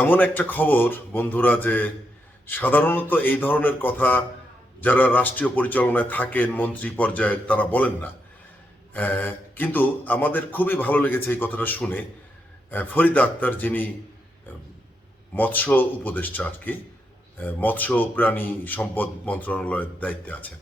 এমন একটা খবর, বন্ধুরা, যে সাধারণত এই ধরনের কথা যারা রাষ্ট্রীয় পরিচালনায় থাকেন, মন্ত্রী পর্যায়ে তারা বলেন না। কিন্তু আমাদের খুবই ভালো লেগেছে এই কথাটা শুনে। ফরিদা আক্তার যিনি মৎস্য উপদেষ্টা আর কি মৎস্য প্রাণী সম্পদ মন্ত্রণালয়ের দায়িত্বে আছেন।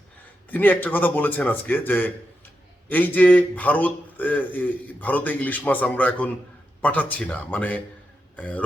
তিনি একটা কথা বলেছেন আজকে যে এই যে ভারত ভারতে ইলিশ মাছ আমরা এখন পাঠাচ্ছি না মানে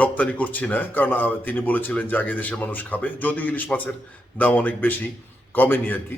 রপ্তানি করছি না, কারণ তিনি বলেছিলেন যে আগে দেশের মানুষ খাবে, যদিও ইলিশ মাছের দাম অনেক বেশি, কমেনি আর কি।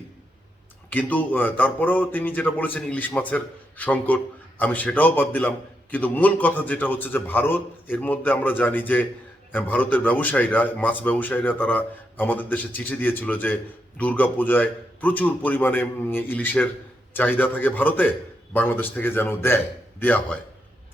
কিন্তু তারপরেও তিনি যেটা বলেছেন, ইলিশ মাছের সংকট, আমি সেটাও বাদ দিলাম। কিন্তু মূল কথা যেটা হচ্ছে যে, ভারত, এর মধ্যে আমরা জানি যে ভারতের ব্যবসায়ীরা, মাছ ব্যবসায়ীরা তারা আমাদের দেশে চিঠি দিয়েছিল যে, দুর্গা পূজায় প্রচুর পরিমাণে ইলিশের চাহিদা থাকে ভারতে, বাংলাদেশ থেকে যেন দেয়, দেয়া হয়।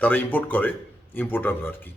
তারা ইম্পোর্ট করে ইম্পোর্টাররা আর কি।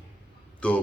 তো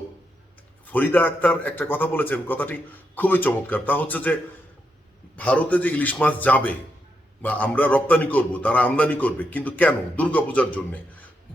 ফরিদা আক্তার একটা কথা বলেছেন, কথাটি খুবই চমৎকার। তা হচ্ছে যে, ভারতে যে ইলিশ মাছ যাবে বা আমরা রপ্তানি করব, তারা আমদানি করবে, কিন্তু কেন? দুর্গাপূজার জন্য।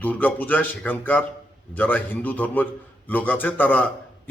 দুর্গাপূজায় সেখানকার যারা হিন্দু ধর্মের লোক আছে, তারা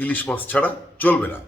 ইলিশ মাছ ছাড়া চলবে না।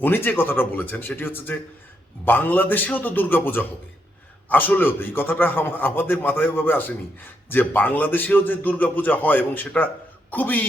উনি যে কথাটা বলেছেন, সেটি হচ্ছে যে, বাংলাদেশেও তো দুর্গাপূজা হবে। আসলেও তো এই কথাটা আমাদের মাথায় ভাবে আসেনি যে, বাংলাদেশেও যে দুর্গাপূজা হয় এবং সেটা খুবই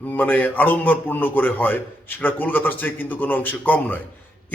মানে আড়ম্বরপূর্ণ করে হয়, সেটা কলকাতার চেয়ে কিন্তু কোনো অংশে কম নয়।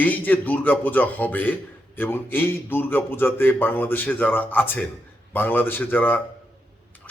এই যে দুর্গাপূজা হবে এবং এই দুর্গাপূজাতে বাংলাদেশে যারা আছেন, বাংলাদেশে যারা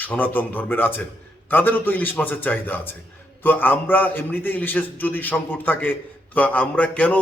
সনাতন ধর্মের আছেন, তাদেরও তো ইলিশ মাছের চাহিদা আছে। তো আমরা এমনিতে ইলিশের যদি সংকট থাকে, তো আমরা কেন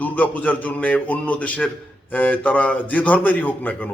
দুর্গাপূজার জন্য অন্য দেশের তারা যে ধর্মেরই হোক না কেন,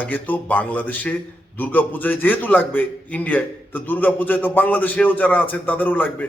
আগে তো বাংলাদেশে দুর্গাপূজায় যেহেতু লাগবে ইন্ডিয়ায় তো দুর্গাপূজায় তো বাংলাদেশেও যারা আছেন তাদেরও লাগবে।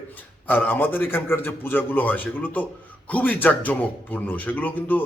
আর আমাদের এখানকার যে পূজাগুলো হয়, সেগুলো তো খুবই জাঁকজমকপূর্ণ। সেগুলো কিন্তু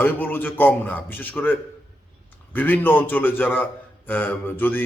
আমি বলব যে কম না। বিশেষ করে বিভিন্ন অঞ্চলে যারা যদি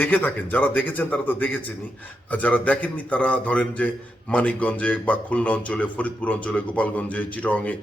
দেখে থাকেন, যারা দেখেছেন তারা তো দেখেছেনই। আর যারা দেখেননি তারা ধরেন যে মানিকগঞ্জে বা খুলনা অঞ্চলে, ফরিদপুর অঞ্চলে, গোপালগঞ্জে চিটংয়ে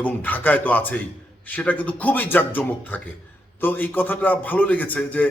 এবং ঢাকায় তো আছেই, সেটা কিন্তু খুবই জাঁকজমক থাকে। তো এই কথাটা ভালো লেগেছে যে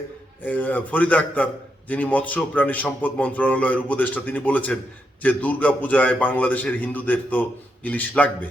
ফরিদা আক্তার, যিনি মৎস্য প্রাণী সম্পদ মন্ত্রণালয়ের উপদেষ্টা, তিনি বলেছেন যে দুর্গা পূজায় বাংলাদেশের হিন্দুদের তো ইলিশ লাগবে।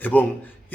এবং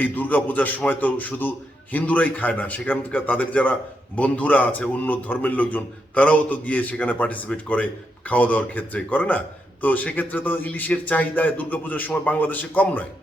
এই দুর্গাপূজার সময় তো শুধু হিন্দুরাই খায় না, সেখানকার তাদের যারা বন্ধুরা আছে, অন্য ধর্মের লোকজন, তারাও তো গিয়ে সেখানে পার্টিসিপেট করে খাওয়া দাওয়ার ক্ষেত্রে, করে না? তো সেক্ষেত্রে তো ইলিশের চাহিদায় দুর্গাপূজার সময় বাংলাদেশে কম নয়।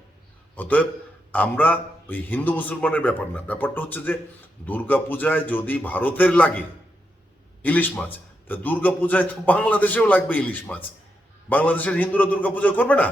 অতএব আমরা ওই হিন্দু মুসলমানের ব্যাপার না। ব্যাপারটা হচ্ছে যে দুর্গাপূজায় যদি ভারতের লাগে ইলিশ মাছ। তা দুর্গাপূজায় তো বাংলাদেশেও লাগবে ইলিশ মাছ। বাংলাদেশের হিন্দুরা দুর্গাপূজা করবে না?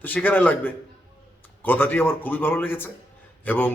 তো সেখানে লাগবে। কথাটি আমার খুবই ভালো লেগেছে এবং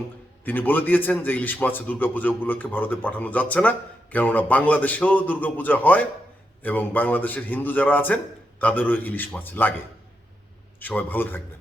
তিনি বলে দিয়েছেন যে ইলিশ মাছ দুর্গাপূজা উপলক্ষে ভারতে পাঠানো যাচ্ছে না, কেননা বাংলাদেশেও দুর্গাপূজা হয় এবং বাংলাদেশের হিন্দু যারা আছেন, তাদেরও ইলিশ মাছ লাগে। সবাই ভালো থাকবেন।